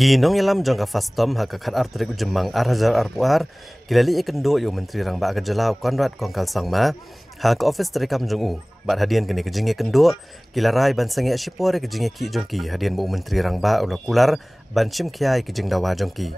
Kinong yalam jangka fastom hak kat artrik jemang ar arpuar kilali ikendo yo menteri rang ba jelau Konrad Kongkal Sangma hak office terikam u bat hadian kene kejinge kendo kilarai ban sange sipore kejinge ki jongki hadian bu menteri rang ba ulo kular ban chim kiai kejing dawa jongki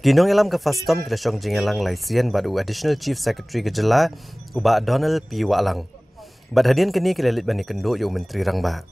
Kinong yalam ke fastom kila syong jingelang laisian badu additional chief secretary kejela uba Donald P. Walang. Bat hadian kini kilalit bani kendo yo menteri rang ba.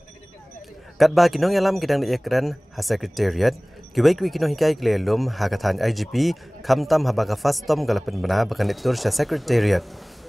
Kat ba kinong yalam kidang di ekran ha secretariat kibai kui kinong hikai kile lum ha katan IGP kamtam ha baga fastom galapen bena bakan itur sya secretariat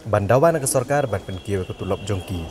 bandawa na kesorkar ban pen kiwe kutulop jongki.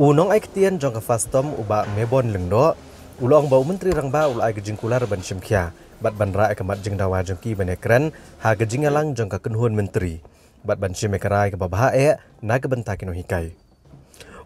Unong ai jong ka fastom uba mebon lengdo ulong bau menteri rang ba ul ai gejingkular ban simkia bat ban ra kemat jeng dawa jongki ban ekran ha gejing yalang jong ka kenhun menteri bat ban simekarai ke babae na ke bentak kinong hikai.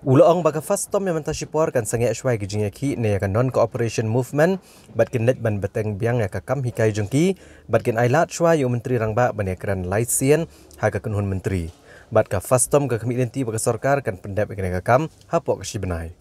Ulaong baga fastom yang mentah sipor kan sangi ashwai gijing ki ne kan non cooperation movement bat kin net ban beteng biang ya kam hikai jengki bat kin ailat shwai yo menteri rang ba ban ekran laisien ha ka kunhun menteri. Bat ka fastom ka kami identiti baga sarkar kan pendap kan ka kam ha pok si benai.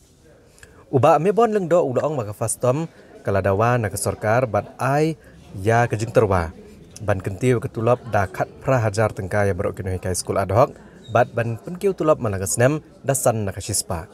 Uba me bon leng do ulaong baga fastom kala dawa na ka sarkar bat ai ya ka jing terwa. Ban kenti ka tulap da khat pra hajar tengka ya barok kino hikai skul ad hoc bat ban penkiu tulap mana kesnem dasan nak sispa.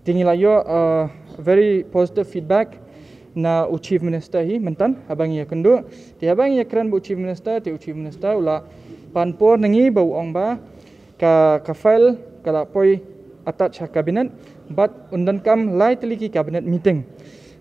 Tinggi layo uh, very positive feedback na chief minister hi mentan abang ya kendu ti abang ya keren bu chief minister ti chief minister ula panpor nengi bau ong ba ka ka file kala poi attach ha cabinet but undan kam lightly ki cabinet meeting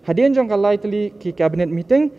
hadian jong ka lightly ki cabinet meeting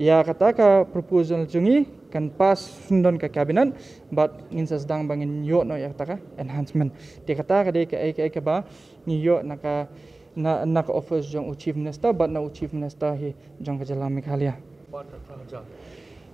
ya kata ka proposal jungi kan pas sundon ke kabinet but ngin sedang bangin yo no ya kata enhancement. Dia kata ka de ke ke ke ba ni yo naka na nak offers jong chief minister but na chief minister hi jong ka jala meghalaya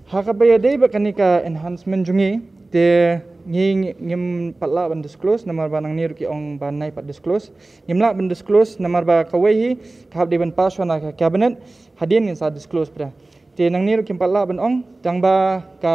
ha ka ba ya de ba kanika enhancement jungi te ngi ngim patla ban disclose namar ba nang ni ki ong ba nai pat disclose. Ngimla ban disclose namar ba ka wehi ka hab de ban pas wana ka cabinet hadin ngin sa disclose pra ti nang niru kim pala ben ong. Tang ba ka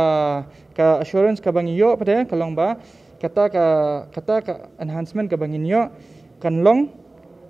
ka assurance ka bang yo pada kalong ba. Kata ka kata ka enhancement ka bang yo. Kan long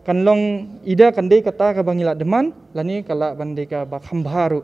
kan long ida kan dei kata ka bang ila deman. Lani kala ban dei ka ba khambaru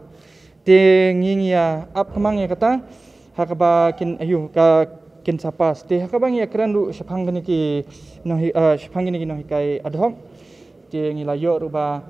nging ya ap kamang ya kata ha ka ba kin ayu ka kin sapas ti ha ka bang ya kran ru shapang ni ki no hi shapang ni ki no hi kai adhok ti ngila yo ru ba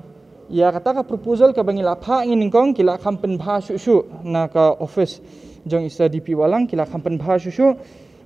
ya kata ka proposal ka bangi lapha ngin kong kila kampen bha shu shu na ka office jong isa dp walang kila kampen bha shu shu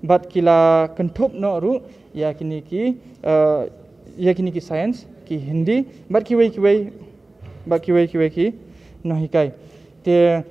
but kila kentup no ru ya kini ki uh, ya kini ki science ki hindi. But ki wei ki wei but ki wei ki wei ki no hikai. Te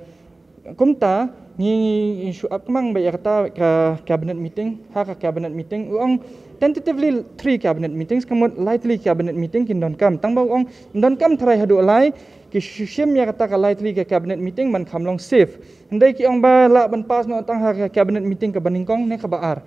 kumta ni isu ap kemang ba ya kata ka cabinet meeting ha ka cabinet meeting. Uang tentatively three cabinet meetings kemudian lightly cabinet meeting kin don kam tang ong don kam try hadu alai ki shim ya kata ka lightly ke cabinet meeting man kam long safe. Ndai ki ong ba la ban pas no tang ha cabinet meeting ke baning kong ne ka ba ar.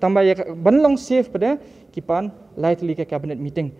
Tang ba ya ban long safe pada ki pan lightly ke cabinet meeting.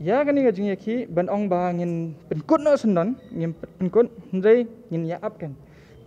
Ya kan ni ga jing ya ki ban ong ba ngin penkut no sendon ngin penkut ndai ngin ya up kan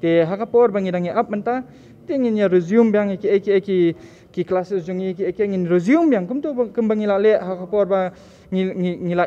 te ha ka por bang idang ya up menta tingin ya resume bang ki ki ki ki classes jong ki ki ngin resume yang kum tu kembang ila le ha ka por ba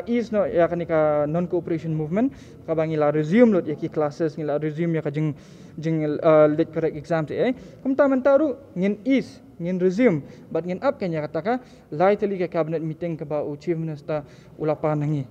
is no ya kan ka non cooperation movement. Ka bang ila resume lot ya ki classes ngila resume ya ka jing jing uh, lit correct exam te eh. Kum ta man taru ngin is ngin resume. But ngin up kan ya kata ka lightly ka cabinet meeting ka ba chief minister ulapan nangi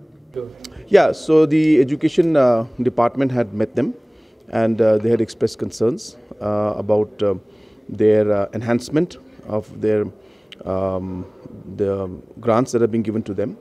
yeah so the education uh, department had met them and uh, they had expressed concerns about uh, their uh, enhancement of their um, the grants that are being given to them.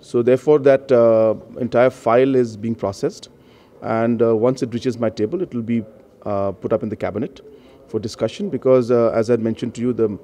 So therefore, that uh, entire file is being processed, and uh, once it reaches my table, it will be uh, put up in the cabinet for discussion. Because, uh, as I mentioned to you, the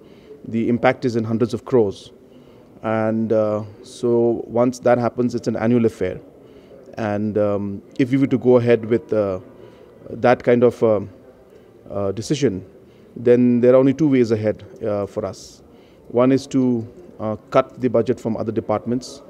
the impact is in hundreds of crores, and uh, so once that happens, it's an annual affair. And um, if we were to go ahead with uh, that kind of decision, then there are only two ways ahead uh, for us. One is to uh, cut the budget from other departments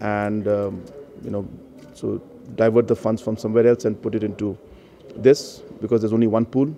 and um, you know so divert the funds from somewhere else and put it into this because there's only one pool.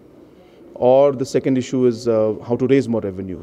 Or the second issue is uh, how to raise more revenue.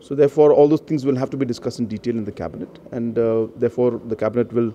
So therefore, all those things will have to be discussed in detail in the cabinet, and uh, therefore the cabinet will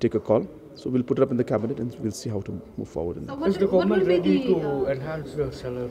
take a call. So we'll put it up in the cabinet and we'll see how to move forward. In So what, Is the what government be ready the, to uh, enhance the salary?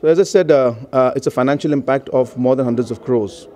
So as I said, uh, uh, it's a financial impact of more than hundreds of crores.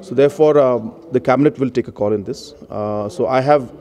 So therefore, um, the cabinet will take a call in this. Uh, so I have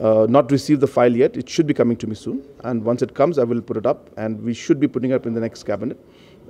uh, not received the file yet. It should be coming to me soon. And once it comes, I will put it up, and we should be putting it up in the next cabinet.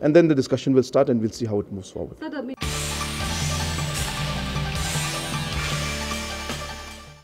And then the discussion will start, and we'll see how it moves forward. sir, the